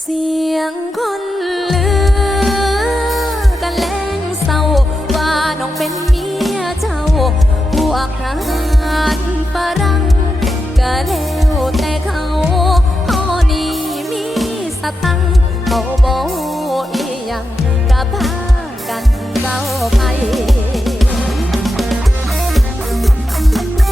เสียงคน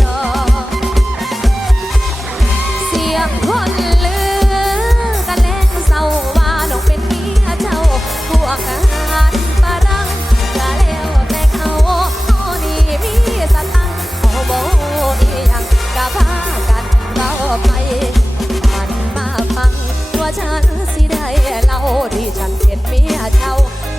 อุ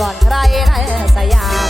ก่อนใครในสยาม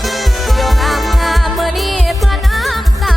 โยงามงามเมื่อนี้เพื่อน้ำตา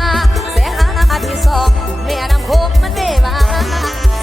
เสียอาณาที่สองแม่ยนำโคงมันได้มา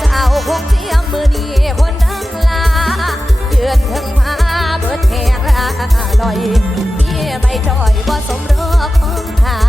สาวคงเทียมมือนี้คนดังลาเดือนถึงมาเบิดแหงลอยพี่ไม่ถอยบ่สมรู้ของทา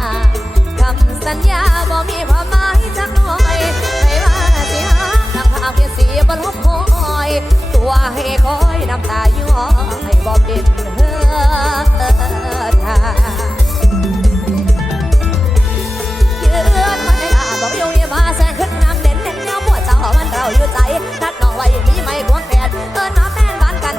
คำสัญญาบ่มีความหมายจักหน่อยไม่ว่าสิหาทางภาเพียสีบ่ลบคอย ตัวให้คอยนำ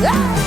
Yeah!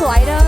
สวยๆเด้อ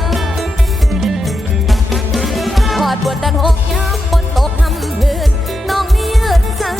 หอดบนดันหกยามฝนตกทำพื้นน้องนี่ยืนสั่น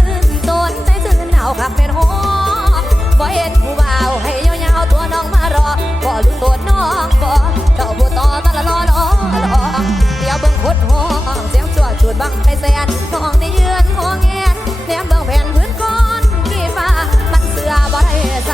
โดนใจจืนหนาวขับเป็นหอบบ่เห็นผู้บ่าวให้ยาวๆตัวน้องมารอบ่รู้ตัวน้องบ่เจ้าบัวต่อตะละลอลอรอเดี๋ยวเบิ่งคดห้องเสียงจวดจูดบังไปแสนน้องนี่ยืนหองแงนแถมเบิ่งแผ่นพื้นก้อนกี่ฟ้ามันเสือบ่ได้ส